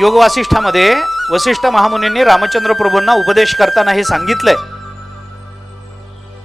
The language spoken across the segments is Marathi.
योग वासिष्ठामध्ये वसिष्ठ महामुनींनी रामचंद्र प्रभूंना उपदेश करताना हे सांगितलंय.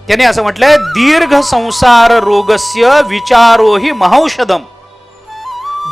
त्याने असं म्हटलंय दीर्घ संसार रोगस्य विचारोही महौषधम.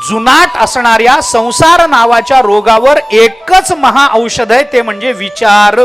जुनाट असणाऱ्या संसार नावाच्या रोगावर एकच महाऔषध आहे ते म्हणजे विचार.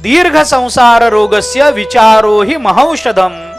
दीर्घ संसार रोगस्य विचारोही महौषधम.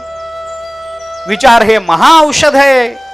विचार हे महाऔषध आहे.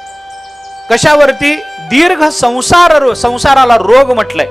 कशावरती? दीर्घ संसार रो संसाराला रोग म्हटलंय.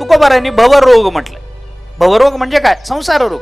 तुकोबारांनी भवरोग म्हटलंय. भवरोग म्हणजे काय? संसार रोग.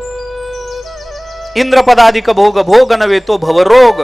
इंद्रपदाधिक भोग भोग नव्हे तो भवरोग.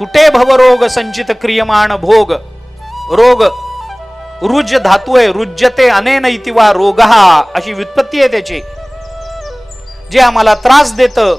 तुटे भवरोग संचित क्रियमाण भोग. रोग. रुज धातू आहे रुज्यते अनेन इतिवा रोग अशी व्युत्पत्ती आहे त्याची. जे आम्हाला त्रास देतं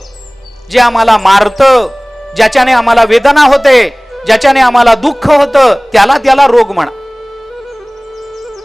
जे आम्हाला मारतं ज्याच्याने आम्हाला वेदना होते ज्याच्याने आम्हाला दुःख होतं त्याला त्याला रोग म्हणा.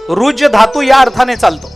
रुज धातू या अर्थाने चालतो.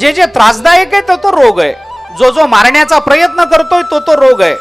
जे जे त्रासदायक आहे तो तो रोग आहे. जो जो मारण्याचा प्रयत्न करतोय तो तो रोग आहे.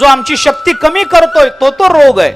जो आमची शक्ती कमी करतोय तो तो रोग आहे.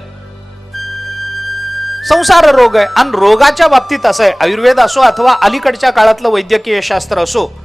संसार रोग आहे. आणि रोगाच्या बाबतीत असं आहे. आयुर्वेद असो अथवा अलीकडच्या काळातलं वैद्यकीय शास्त्र असो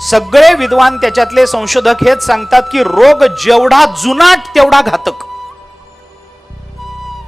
सगळे विद्वान त्याच्यातले संशोधक हेच सांगतात की रोग जेवढा जुनाट तेवढा घातक.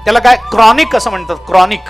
त्याला काय? क्रॉनिक असं म्हणतात क्रॉनिक.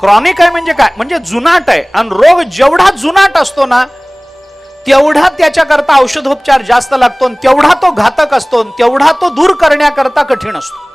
क्रॉनिक आहे म्हणजे काय? म्हणजे जुनाट आहे. आणि रोग जेवढा जुनाट असतो ना तेवढा त्याच्याकरता औषधोपचार जास्त लागतो आणि तेवढा तो घातक असतो आणि तेवढा तो दूर करण्याकरता कठीण असतो.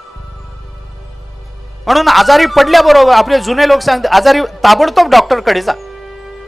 म्हणून आजारी पडल्याबरोबर आपले जुने लोक सांगतात आजारी ताबडतोब डॉक्टरकडे जा.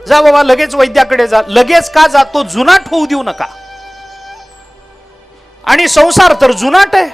जा बाबा लगेच वैद्याकडे जा. लगेच का जा तो जुनाट होऊ देऊ नका. आणि संसार तर जुनाट आहे.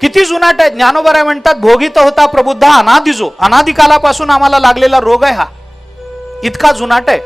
किती जुनाट आहे? ज्ञानोबराय म्हणतात भोगीत होता प्रबुद्ध अनादिजो. अनादिकालापासून आम्हाला लागलेला रोग आहे हा. इतका जुनाट आहे.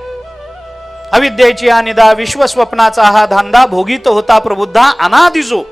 अविद्येची अनिदा विश्वस्वप्नाचा हा धांदा भोगीत होता प्रबुद्धा अनादिजो.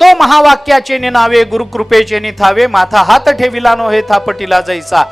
तो महावाक्याचे नावे गुरुकृपेचे निथावे माथा हात ठेविला नो हे थापटीला जायचा.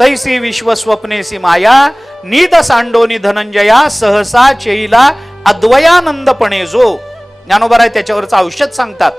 तैसी विश्वस्वप्नेसी माया नीत सांडोनी धनंजया सहसा चेईला अद्वयानंदपणे जो. ज्ञानोबराय त्याच्यावरचं औषध सांगतात.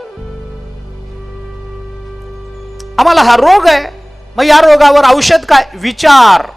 आम्हाला हा रोग आहे. मग या रोगावर औषध काय? विचार.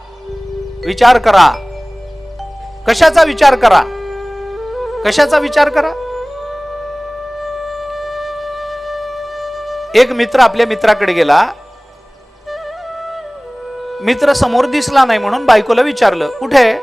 विचार करा. कशाचा विचार करा? कशाचा विचार करा? एक मित्र आपल्या मित्राकडे गेला. मित्र समोर दिसला नाही म्हणून बायकोला विचारलं कुठे? आहे?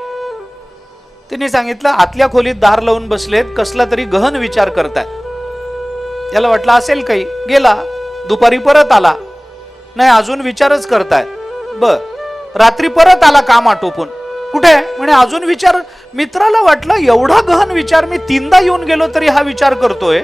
तिने सांगितलं आतल्या खोलीत दार लावून बसलेत कसला तरी गहन विचार करतायत याला वाटलं असेल काही. गेला. दुपारी परत आला. नाही अजून विचारच करतायत. बर. रात्री परत आला काम आटोपून. कुठे? म्हणे अजून विचार. मित्राला वाटलं एवढा गहन विचार मी तीनदा येऊन गेलो तरी हा विचार करतोय.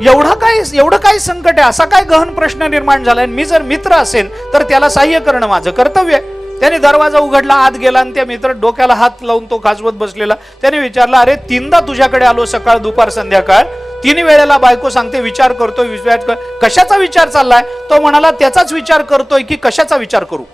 एवढा काय एवढं काय संकट आहे? असा काय गहन प्रश्न निर्माण झालाय मी जर मित्र असेल तर त्याला सहाय्य करणं माझं कर्तव्य आहे. त्याने दरवाजा उघडला आत गेला आणि त्या मित्र डोक्याला हात लावून तो खाजवत बसलेला. त्याने विचारला अरे तीनदा तुझ्याकडे आलो सकाळ दुपार संध्याकाळ. तीन वेळेला बायको सांगते विचार करतोय विचार कर. कशाचा विचार चाललाय? तो म्हणाला त्याचाच विचार करतोय की कशाचा विचार करू?